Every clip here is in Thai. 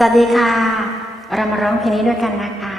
สวัสดีค่ะ เรามาร้องเพลงนี้ด้วยกันนะคะ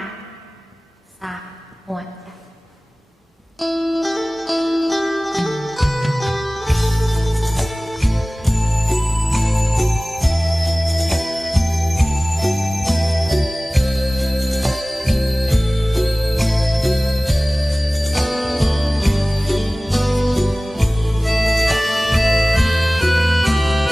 สากหัวใจ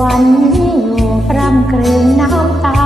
วันนี้อยู่พร่ำกลืนน้ำตา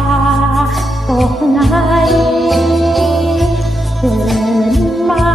ตกในตื่นมา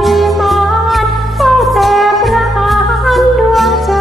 มีมานเฝ้าแต่ประหารดวงใจ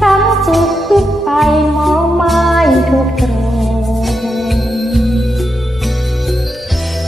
ทั้งจิตคิดไปมองไม่ทุกตรง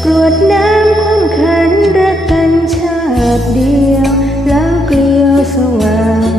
กรวดน้ำความขันรักกันชาติเดียว แล้วเกลียวสว่าง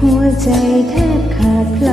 หัวใจแทบขาดพล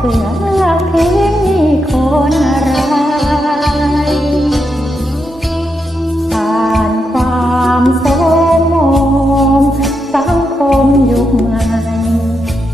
เพื่อลือกทิ้งนี่คนอะไรผ่านความโสมมสังคมยุคใหม่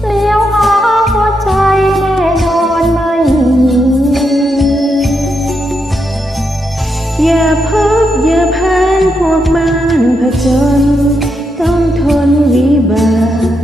เลี้ยวหาหัวใจแน่นอนไม่มีอย่าพบอย่าผ่านพวกมารผจญต้องทนวิบาก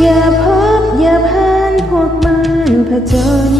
อย่าพบอย่าผ่านพวกมารผจญ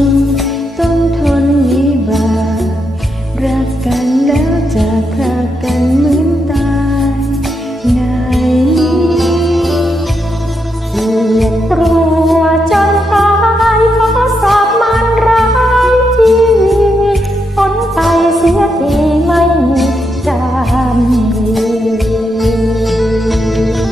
ต้องทนนี้